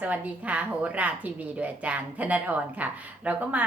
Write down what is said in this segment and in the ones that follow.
สวัสดีค่ะ โหราทีวีโดยอาจารย์ธนัทอ่อนค่ะ เราก็มา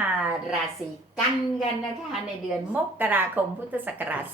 ราศีกันกันนะคะ ในเดือนมกราคมพุทธศักราช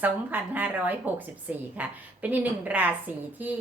2564 ค่ะ เป็นอีกหนึ่งราศีที่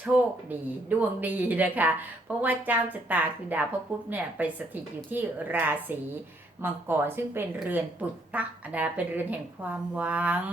โชคดีดวงดีนะคะ เพราะว่าเจ้าชะตาคือดาวพระพุธเนี่ยไปสถิตอยู่ที่ราศี มังกรซึ่งเป็นเรือนปุตตะนะเป็นเรือนแห่งความหวัง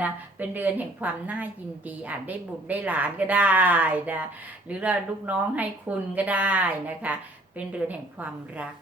นะเป็นเรือนแห่งความน่ายินดีอาจได้บุตรได้หลานก็ได้นะหรือว่าลูกน้องให้คุณก็ได้นะคะ เป็นเรือนแห่งความรัก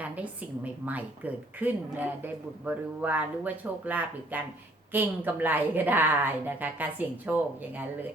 การได้สิ่งใหม่ ๆ เกิดขึ้นนะได้บุตรบริวารหรือว่าโชคลาภหรือการเก่งกำไรก็ได้นะคะ การเสี่ยงโชคอย่างนั้นเลย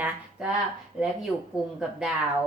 นะก็แล้วอยู่กลุ่มกับดาว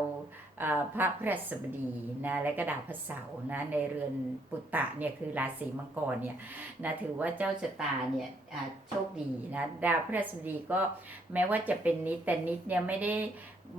พระพฤหัสบดีนะและก็ดาวพระเสาร์นะในเรือนปุตตะเนี่ยคือราศีมังกรเนี่ยนะถือว่าเจ้าชะตาเนี่ยโชคดีนะดาวพฤหัสบดีก็แม้ว่าจะเป็นนิดแต่นิดเนี่ยไม่ได้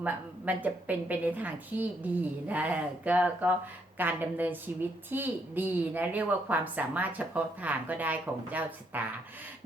มะมันจะเป็นไปในทางที่ดีนะก็ก็ การดำเนินชีวิตที่ดีนะเรียกว่าความสามารถเฉพาะทางก็ได้ของเจ้าชะตา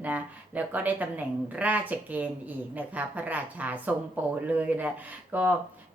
นะแล้วก็ได้ตำแหน่งราชเกณฑ์อีกนะคะพระราชาทรงโปรดเลยนะก็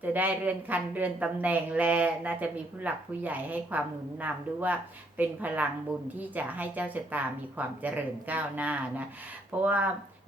จะได้เรือนคันเรือนตำแหน่งแลนะจะมีผู้หลักผู้ใหญ่ให้ความหนุนนำหรือว่าเป็นพลังบุญที่จะให้เจ้าชะตามีความเจริญก้าวหน้านะเพราะว่า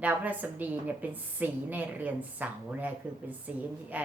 ดาวพระศัสบดีเนี่ยเป็นสีในเรือนเสาเนี่ยคือเป็นสี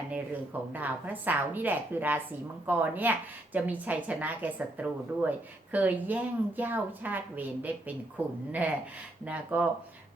ในเรือนของดาวพระเสาร์นี่แหละคือราศีมังกรเนี่ยจะมีชัยชนะแก่ศัตรูด้วย เคยแย่งเย่าชาติเวรได้เป็นขุนนะนะก็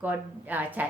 ก็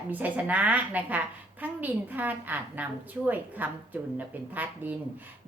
มีชัยชนะนะคะ ทั้งดินธาตุอาจนำช่วยคำจุนนะเป็นธาตุดิน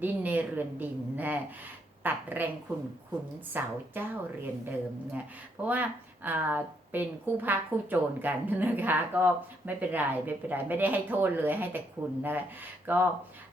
ดินในเรือนดินนะตัดแรงขุนขุนเสาเจ้าเรือนเดิมเนี่ยเพราะว่า เป็นคู่พระคู่โจรกันนะคะ ก็ไม่เป็นไรไม่เป็นไรไม่ได้ให้โทษเลยให้แต่คุณนะก็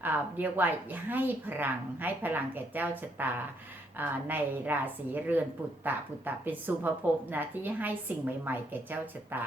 อ่าเรียกว่าให้พลังให้พลังแก่เจ้าชะตาอ่าในราศีเรือนปุตตะปุตตะเป็นสุภภพนะที่ให้สิ่งใหม่ๆ แก่เจ้าชะตา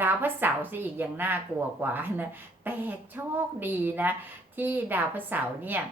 ดาวพระเสาร์ซะอีกยังน่ากลัวกว่านะแต่โชคดีนะที่ดาวพระเสาร์เนี่ย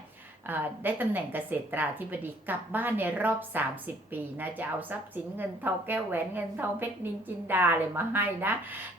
ได้ตำแหน่งเกษตราธิบดีกลับบ้านในรอบ 30 ปีนะจะเอาทรัพย์สินเงินทองแก้วแหวนเงินทองเพชรนินจินดาเลยมาให้นะ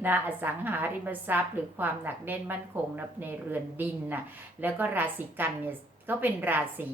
นะอสังหาริมทรัพย์ หรือความหนักแน่นมั่นคงนะในเรือนดินนะแล้วก็ราศีกันเนี่ยก็เป็นราศี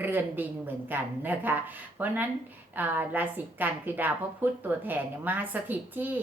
เรือนดินเหมือนกันนะคะ เพราะนั้นราศีกันคือดาวพระพุธตัวแทนเนี่ยมาสถิตที่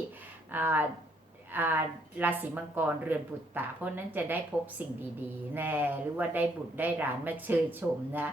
ราศีมังกรเรือนปุตรตะเพราะนั้นจะได้พบสิ่งดีๆ แน่หรือว่าได้บุตรได้หลานมาเชยชมนะ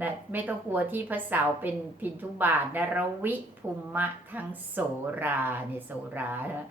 นะไม่ต้องกลัวที่พระเสาเป็นพินทุบาทนะรวิภูมะทั้งโสราเนี่ยโสรานะ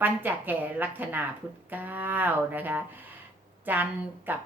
ปัญจแก่ลัคนาพุทธเก้านะคะ จันทร์กับ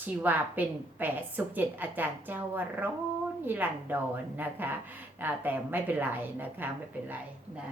ชีวาเป็นแปดสุขเจ็ดอาจารย์เจ้าวร้อนนิรันดรนนะคะ แต่ไม่เป็นไรนะคะไม่เป็นไรนะ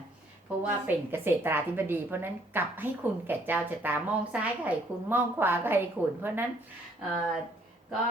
เพราะว่าเป็นเกษตราธิบดี เพราะนั้นกลับให้คุณแก่เจ้าชะตามองซ้ายให้คุณมองขวาให้คุณ เพราะนั้นก็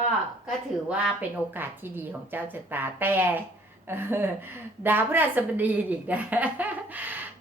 ก็ถือว่าเป็นโอกาสที่ดีของเจ้าชะตาแต่ดาวพฤหัสบดีอีกนะ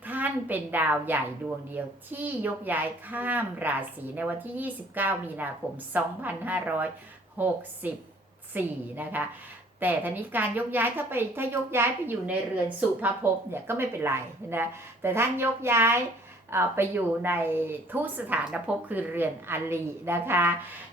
ท่านเป็นดาวใหญ่ดวงเดียวที่ยกย้ายข้ามราศีในวันที่ 29 มีนาคม 2564 นะคะ แต่ทีนี้การยกย้ายถ้าไปถ้ายกย้ายไปอยู่ในเรือนสุภภพเนี่ยก็ไม่เป็นไรนะแต่ท่านยกย้ายไปอยู่ในทุสถานภพคือเรือนอาลีนะคะ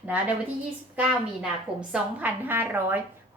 นะในวันที่ 29 มีนาคม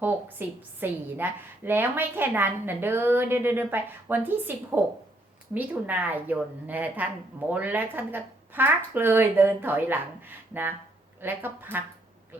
2564 นะ แล้วไม่แค่นั้นนะเดินเดินเดินเดินไปวันที่ 16 มิถุนายนนะท่านมนและท่านก็พักเลยเดินถอยหลังนะ และก็พัก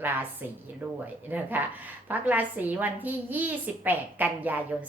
ราศีด้วยนะคะพักราศีวันที่ 28 กันยายน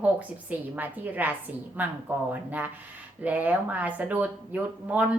2564 มาที่ราศีมังกรนะ แล้วมาสะดุดหยุดมน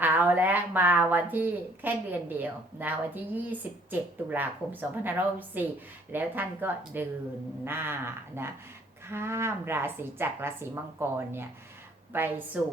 เอาแล้วมาวันที่แค่เดือนเดียวนะวันที่ 27 ตุลาคม 2564 แล้วท่านก็เดินหน้านะข้ามราศีจากราศีมังกรเนี่ยไปสู่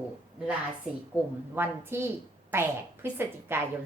ราศีกุมวันที่ 8 พฤศจิกายน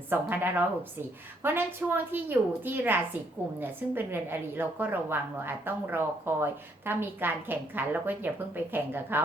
2564 เพราะนั้นช่วงที่อยู่ที่ราศีกุมเนี่ยซึ่งเป็นเรือนอริเราก็ระวังเราอาจต้องรอคอย ถ้ามีการแข่งขันเราก็อย่าเพิ่งไปแข่งกับเขา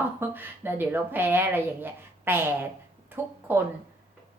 นะเดี๋ยวเราแพ้อะไรอย่างเงี้ยแต่ทุกคน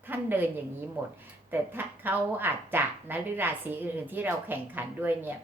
ท่านเดินอย่างนี้หมด แต่ถ้าเขาอาจจะนะหรือราศีอื่นๆที่เราแข่งขันด้วยเนี่ย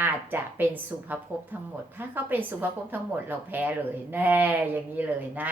อาจจะเป็นสุภภพทั้งหมด ถ้าเขาเป็นสุภภพทั้งหมดเราแพ้เลยแน่อย่างนี้เลยนะ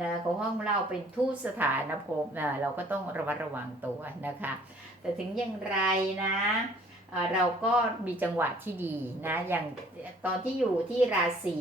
นะของห้องเราเป็นทูตสถานภพนะเราก็ต้องระมัดระวังตัวนะคะ แต่ถึงอย่างไรนะเราก็มีจังหวะที่ดีนะอย่างตอนที่อยู่ที่ราศี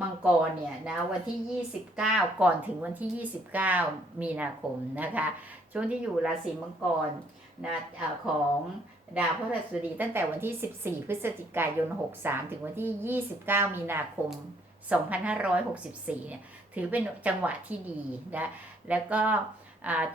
มังกรเนี่ยนะวันที่ 29 ก่อนถึงวันที่ 29 มีนาคมนะคะช่วงที่อยู่ราศีมังกรนะของดาวพฤหัสบดีตั้งแต่วันที่ 14 พฤศจิกายน 63 ถึงวันที่ 29 มีนาคม 2564 เนี่ยถือเป็นจังหวะที่ดีนะแล้วก็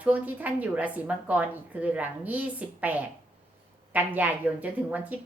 ช่วงที่ท่านอยู่ราศีมังกรอีกคือหลัง 28 กันยายนจนถึงวันที่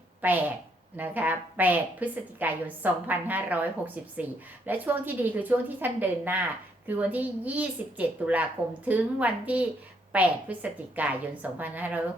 8 นะคะ 8 พฤศจิกายน 2564 และช่วงที่ดีคือช่วงที่ท่านเดินหน้า คือวันที่ 27 ตุลาคมถึงวันที่ 8 พฤศจิกายน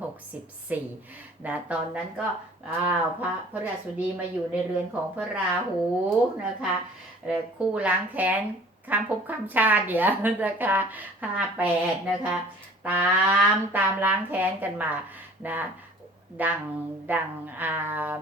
2564 นะ ตอนนั้นก็อ้าวพระพระราชสุดีมาอยู่ในเรือนของพระราหูนะคะ คู่ล้างแค้นข้ามภพข้ามชาติเดี๋ยวนะคะ 58 นะคะ ตามตามล้างแค้นกันมานะ ดังดังอ่า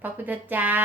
พระพุทธเจ้า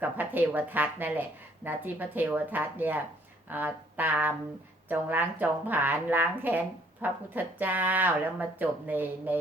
กับพระเทวทัตนั่นแหละนะที่พระเทวทัตเนี่ยตามจงล้างจองผลานล้างแค้น พระพุทธเจ้าแล้วมาจบในใน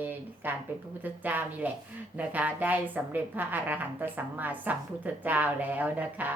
การเป็นพระพุทธเจ้านี่แหละนะคะ ได้สำเร็จพระอรหันตสัมมาสัมพุทธเจ้าแล้วนะคะ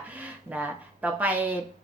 นะต่อไป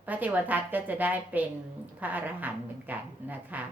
พระเทวทัตก็จะได้เป็นพระอรหันต์เหมือนกันนะคะ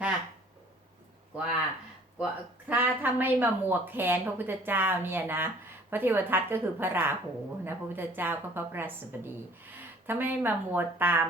ค่ะกว่าว่าถ้าถ้าไม่มามัวแค้นพระพุทธเจ้าเนี่ยนะพระเทวทัตก็คือพระราหูนะพระพุทธเจ้าก็พระพระสบดี ถ้าไม่มามัวตาม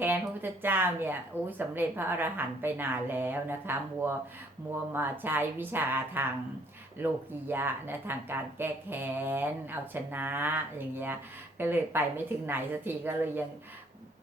แค้นพระพุทธเจ้าเนี่ยอุ้ยสำเร็จพระอรหันต์ไปนานแล้วนะคะ มัวมัวมาใช้วิชาทางโลกียะนะทางการแก้แค้น เอาชนะอย่างเงี้ยก็เลยไปไม่ถึงไหนสักทีก็เลยยัง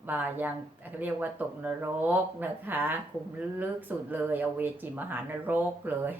มายังเรียกว่าตกนรกนะคะ คุมลึกสุดเลยเอาเวจิมหานรกเลย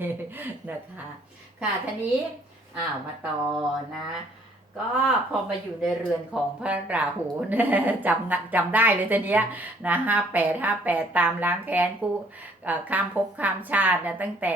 นะคะ ค่ะทีนี้อ้าวมาต่อนะ ก็พอมาอยู่ในเรือนของพระราหูนะจำจำได้เลยทีเนี้ยนะห้าแปดห้าแปดตามล้างแค้นกูข้ามภพข้ามชาตินะตั้งแต่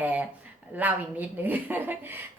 เล่าอีกนิดนึง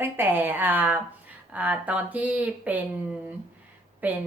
ตั้งแต่ตอนที่เป็นเป็น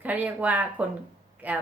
เขาเรียกว่าคน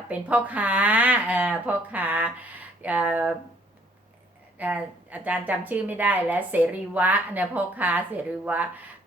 เป็นพ่อค้าพ่อค้าอาจารย์จำชื่อไม่ได้แล้วเสรีวะเนี่ยพ่อค้าเสรีวะ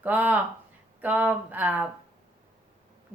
ก็ ก็เออ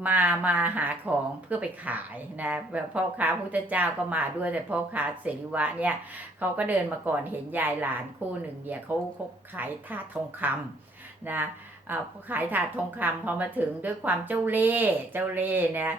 มามาหาของเพื่อไปขายนะแบบพ่อค้าพุทธเจ้าก็มาด้วยแต่พ่อค้าเสรีวะเนี่ยเขาก็เดินมาก่อนเห็นยายหลานคู่หนึ่งเนี่ยเขาเขาขายถาดทองคำนะเออขายถาดทองคำพอมาถึงด้วยความเจ้าเล่เจ้าเล่นะ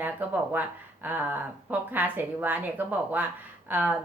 นะก็บอกว่าเออพ่อค้าเสรีวะเนี่ยก็บอกว่าเออ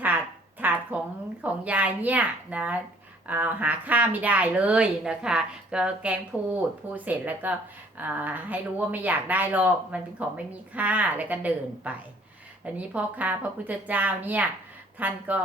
ถาดถาดของของยายเนี่ยนะ หาค่าไม่ได้เลยนะคะ ก็แกล้งพูดพูดเสร็จแล้วก็ให้รู้ว่าไม่อยากได้หรอกมันเป็นของไม่มีค่าแล้วก็เดินไปอันนี้พ่อค้าพระพุทธเจ้าเนี่ยท่านก็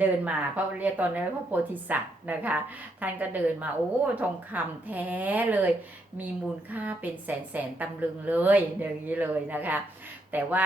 เดินมาเพราะเรียกตอนนั้นพระโพธิสัตว์นะคะ ท่านก็เดินมาโอ้ทองคำแท้เลย มีมูลค่าเป็นแสนแสนตำลึงเลยอย่างนี้เลยนะคะ แต่ว่า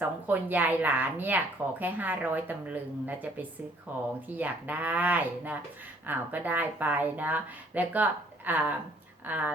สองคนยายหลานเนี่ยขอแค่ห้าร้อยตำลึงนะจะไปซื้อของที่อยากได้นะอ้าวก็ได้ไปนะแล้วก็อ่าอ่า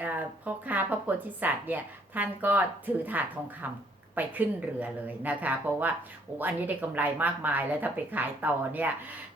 อ่าพ่อค้าพระโพธิสัตว์เนี่ยท่านก็ถือถาดทองคำไปขึ้นเรือเลยนะคะ เพราะว่าโอ้อันนี้ได้กำไรมากมายแล้วถ้าไปขายต่อเนี่ย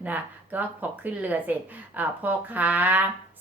นะก็พอขึ้นเรือเสร็จอ่าพ่อค้า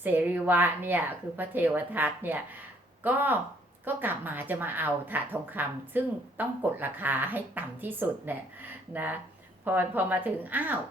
เสรีวะเนี่ยคือพระเทวทัตเนี่ยก็ ก็กลับมาจะมาเอาถาดทองคำซึ่งต้องกดราคาให้ต่ำที่สุดเนี่ยนะพอพอมาถึงอ้าว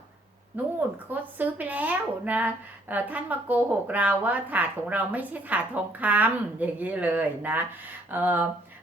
นู่นเขาซื้อไปแล้วนะท่านมาโกหกเราว่าถาดของเราไม่ใช่ถาดทองคำอย่างนี้เลยนะเ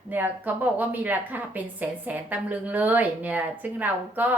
เนี่ยเขาบอกว่ามีราคาเป็นแสนแสนตำลึงเลยเนี่ยซึ่งเราก็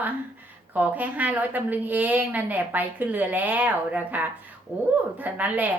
ขอแค่ห้าร้อยตำลึงเองนั่นแหละไปขึ้นเรือแล้วนะคะโอ้ท่านั้นแหละ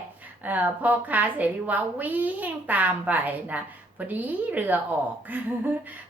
พ่อค้าเสรีวะวิ่งตามไปนะพอดีเรือออก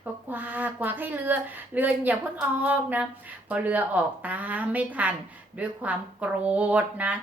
ก็กวากกวากให้เรือเรืออย่าเพิ่งออกนะ พอเรือออกตามไม่ทันด้วยความโกรธนะ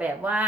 แบบว่า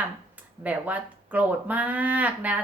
แบบว่าโกรธมากนะ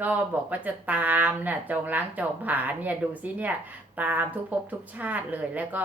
ก็บอกว่าจะตามนะจองล้างจองผาญเนี่ยดูซิเนี่ยตามทุกภพทุกชาติเลยแล้วก็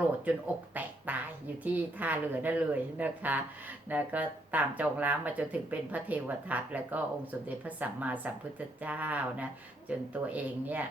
รธจนอกแตกตายอยู่ที่ท่าเรือนั่นเลยนะคะนะก็ตามจองล้างมาจนถึงเป็นพระเทวทัตแล้วก็องค์สมเด็จพระสัมมาสัมพุทธเจ้านะจนตัวเองเนี่ย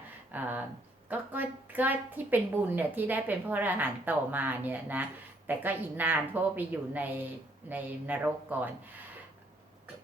ก็ก็ก็ที่เป็นบุญเนี่ยที่ได้เป็นพระอรหันต์ต่อมาเนี่ยนะแต่ก็อีกนานเพราะไปอยู่ในในนรกก่อน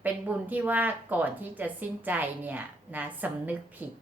เป็นบุญที่ว่าก่อนที่จะสิ้นใจเนี่ยนะสำนึกผิด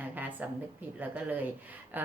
นะคะสำนึกผิดแล้วก็เลยเ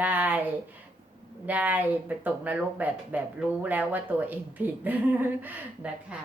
ได้ ได้ไปตกนรกแบบแบบรู้แล้วว่าตัวเองผิดนะคะ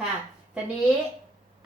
ค่ะตอนนี้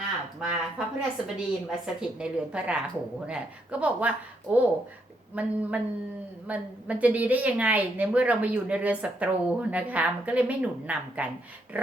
อ้าวมาพระพฤหัสบดีมาสถิตในเรือนพระราหูเนี่ยก็บอกว่า โอ้มันมันมันมันจะดีได้ยังไง ในเมื่อเรามาอยู่ในเรือนศัตรูนะคะ มันก็เลยไม่หนุนนำกัน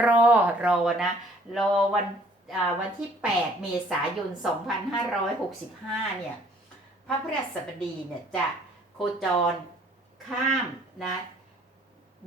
รอรอนะ รอวันวันที่ 8 เมษายน 2565 เนี่ย พระพฤหัสบดีเนี่ยจะโคจร ข้ามนะ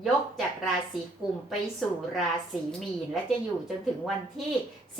ยกจากราศีกุมไปสู่ราศีมีน และจะอยู่จนถึงวันที่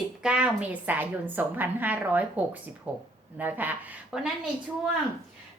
19 เมษายน 2566 นะคะ เพราะนั้นในช่วง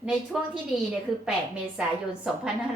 ในช่วงที่ดีเนี่ยคือ 8 เมษายน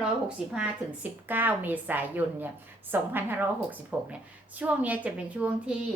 2565 ถึง 19 เมษายน เนี่ย 2566 เนี่ย ช่วงนี้จะเป็นช่วงที่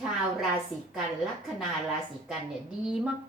ชาวราศีกันลัคนาราศีกันเนี่ยดีมาก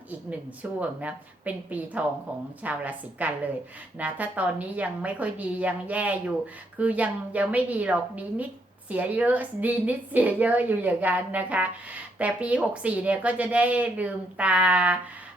ๆอีกหนึ่งช่วงนะเป็นปีทองของชาวราศีกันเลยนะถ้าตอนนี้ยังไม่ค่อยดียังแย่อยู่ คือยังยังไม่ดีหรอกดีนิดเสียเยอะดีนิดเสียเยอะอยู่อย่างนั้นนะคะ แต่ปี 64เนี่ยก็จะได้ลืมตา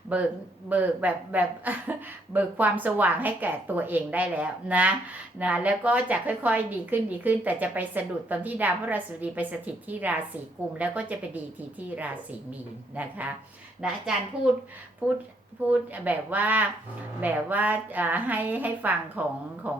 เบิกเบิกแบบแบบเบิกความสว่างให้แก่ตัวเองได้แล้วนะนะแล้วก็จะค่อยๆดีขึ้นดีขึ้น แต่จะไปสะดุดตอนที่ดาวพฤหัสบดีไปสถิตที่ราศีกุม แล้วก็จะไปดีทีที่ราศีมีนนะคะ นะอาจารย์พูดพูดพูดแบบว่าแบบว่าอ่าให้ให้ฟังของของ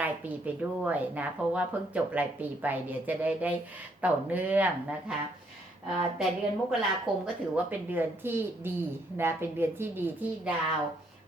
รายปีไปด้วยนะ เพราะว่าเพิ่งจบรายปีไป เดี๋ยวจะได้ได้ต่อเนื่องนะคะอ่าแต่เดือนมกราคมก็ถือว่าเป็นเดือนที่ดีนะเป็นเดือนที่ดีที่ดาว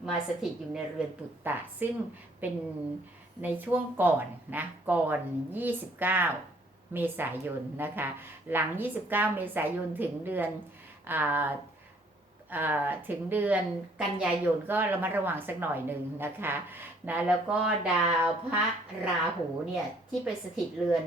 มาสถิตอยู่ในเรือนปุตตะ ซึ่งเป็นในช่วงก่อนนะก่อน 29 เมษายนนะคะ หลัง 29 เมษายนถึงเดือนอาอ่า ถึงเดือนกันยายนก็ระมัดระวังสักหน่อยหนึ่งนะคะนะแล้วก็ดาวพระราหูเนี่ยที่ไปสถิตเรือน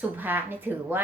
สุภะนี่ถือว่า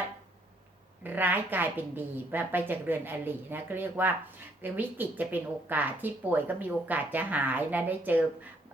ร้ายกลายเป็นดีไปจากเรือนอลินะก็เรียกว่าวิกฤตจะเป็นโอกาสที่ป่วยก็มีโอกาสจะหายนะได้เจอ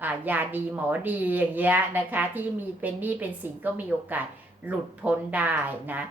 อายาดีหมอดีอย่างเงี้ยนะคะ ที่มีเป็นหนี้เป็นสินก็มีโอกาส หลุดพ้นได้นะ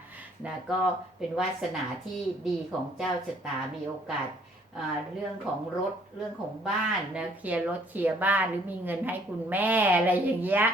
นะก็เป็นวาสนาที่ดีของเจ้าชะตามีโอกาสเรื่องของรถเรื่องของบ้านนะเคลียร์รถเคลียร์บ้านหรือมีเงินให้คุณแม่อะไรอย่างเงี้ย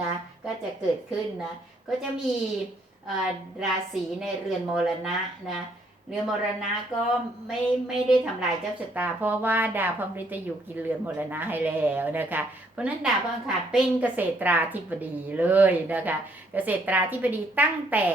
นะก็จะเกิดขึ้นนะก็จะมีราศีในเรือนมรณะนะ เรือมรณะก็ไม่ไม่ได้ทำลายเจ้าชะตา เพราะว่าดาวพระมฤตยูกินเรือนมรณะให้แล้วนะคะ เพราะฉะนั้นดาวพระอังคารเป็นเกษตราธิบดีเลยนะคะ เกษตราธิบดีตั้งแต่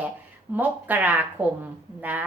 มกราคมนะ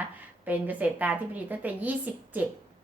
เป็นเกษตราธิบดีตั้งแต่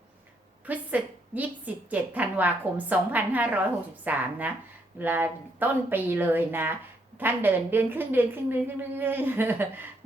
27 พฤศจิ27ธันวาคม 2563นะและต้นปีเลยนะท่านเดินเดือนครึ่งเดือนครึ่งเดือนครึ่งเดือน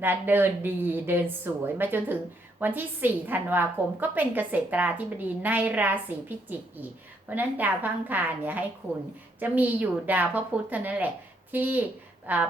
นะเดินดีเดินสวยมาจนถึง วันที่ 4 ธันวาคมก็เป็นเกษตราธิบดีในราศีพิจิกอีก เพราะนั้นดาวพังคารเนี่ยให้คุณจะมีอยู่ดาวพระพุธเท่านั้นแหละที่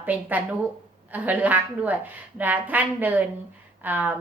เป็นตนุรักด้วยนะท่านเดิน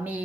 มี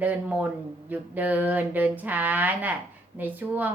เดินมนหยุดเดินเดินช้าน่ะในช่วง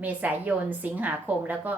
เมษายนสิงหาคมแล้วก็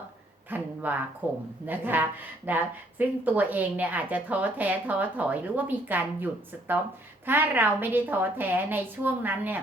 ธันวาคมนะคะนะซึ่งตัวเองเนี่ยอาจจะท้อแท้ท้อถอยหรือว่ามีการหยุดสต็อปถ้าเราไม่ได้ท้อแท้ในช่วงนั้นเนี่ย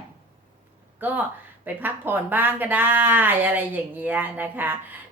ก็ไปพักผ่อนบ้างก็ได้อะไรอย่างเงี้ยนะคะ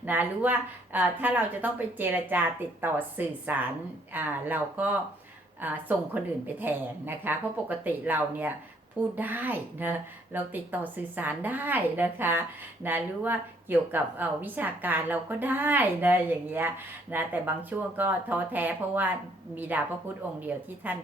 นะหรือว่าอ่าถ้าเราจะต้องไปเจรจาติดต่อสื่อสารอ่าเราก็อ่าส่งคนอื่นไปแทนนะคะ เพราะปกติเราเนี่ย พูดได้นะเราติดต่อสื่อสารได้นะคะนะหรือว่าเกี่ยวกับวิชาการเราก็ได้นะอย่างเงี้ยนะแต่บางช่วงก็ท้อแท้เพราะว่ามีดาวพระพุธองค์เดียวที่ท่าน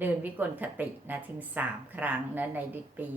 เดินวิกลคตินะถึง 3 ครั้งนะในปี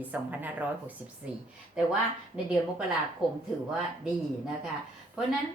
2564 แต่ว่าในเดือนมกราคมถือว่าดีนะคะ เพราะนั้น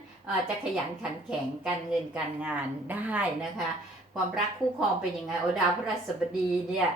จะขยันขันแข็งการเงินการงานได้นะคะ ความรักคู่ครองเป็นยังไงโอดาวพระราชบดีเนี่ย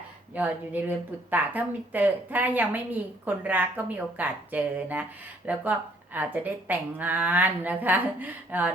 อยู่ในเรือนปุตตะถ้ามีเจอถ้ายังไม่มีคนรักก็มีโอกาสเจอนะ แล้วก็ อาจจะได้แต่งงานนะคะ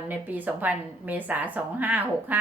ในปี 2000 เมษา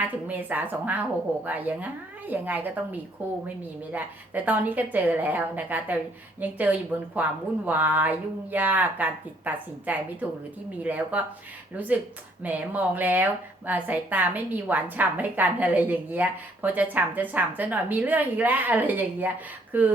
2565 ถึงเมษา2566อะยังไงยังไงก็ต้องมีคู่ไม่มีไม่ได้ แต่ตอนนี้ก็เจอแล้วนะคะ แต่ยังเจออยู่บนความวุ่นวาย ยุ่งยากการติดตัดสินใจไม่ถูกหรือที่มีแล้วก็รู้สึกแหมมองแล้วาสายตาไม่มีหวานฉ่ำให้กันอะไรอย่างเงี้ยพอจะฉ่ำจะฉ่ำจะหน่อยมีเรื่องอีกแล้วอะไรอย่างเงี้ยคือ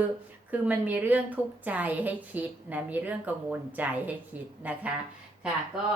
คือมันมีเรื่องทุกข์ใจให้คิดนะมีเรื่องกังวลใจให้คิดนะคะค่ะก็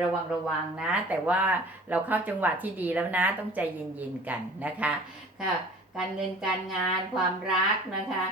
ระวังระวังนะ แต่ว่าเราเข้าจังหวะที่ดีแล้วนะต้องใจเย็นๆกันนะคะค่ะการเงินการงานความรักนะคะ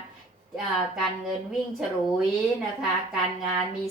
การเงินวิ่งฉลุยนะคะ การงานมี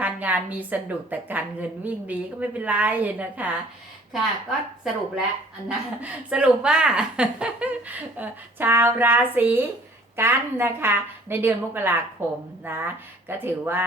การงานมีสะดุดแต่การเงินวิ่งดีก็ไม่เป็นไรนะคะค่ะก็สรุปแล้วนะสรุปว่า ชาวราศี กันนะคะ ในเดือนมกราคมนะก็ถือว่า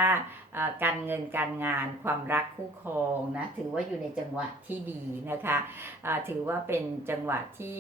การเงินการงานความรักคู่ครองนะถือว่าอยู่ในจังหวะที่ดีนะคะอ่าถือว่าเป็นจังหวะที่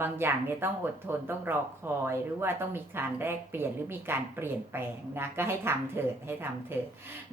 บางอย่างเนี่ยต้องอดทนต้องรอคอย หรือว่าต้องมีการแลกเปลี่ยนหรือมีการเปลี่ยนแปลงนะก็ให้ทำเถิดให้ทำเถิด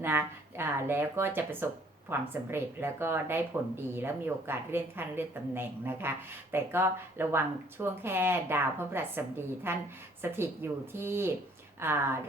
นะอ่าแล้วก็จะประสบ ความสำเร็จแล้วก็ได้ผลดีแล้วมีโอกาสเลื่อนขั้นเลื่อนตำแหน่งนะคะ แต่ก็ระวังช่วงแค่ดาวพระพฤหัสบดีท่านสถิตอยู่ที่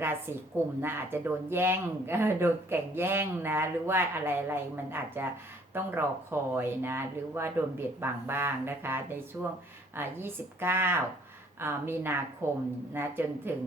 ราศีกุมนะอาจจะโดนแย่งโดนแก่งแย่งนะหรือว่าอะไรอะไรมันอาจจะต้องรอคอยนะหรือว่าโดนเบียดบังบ้างนะคะในช่วง 29 มีนาคมนะจนถึง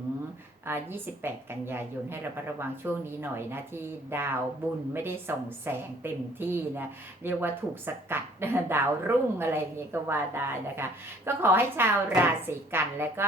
28 กันยายนให้ระมัดระวังช่วงนี้หน่อยนะที่ดาวบุญไม่ได้ส่งแสงเต็มที่นะเรียกว่าถูกสกัดดาวรุ่งอะไรอย่างเงี้ยก็ว่าได้นะคะ ก็ขอให้ชาวราศีกันและก็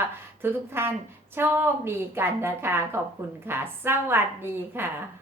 ทุกๆท่านโชคดีกันนะคะ ขอบคุณค่ะ สวัสดีค่ะ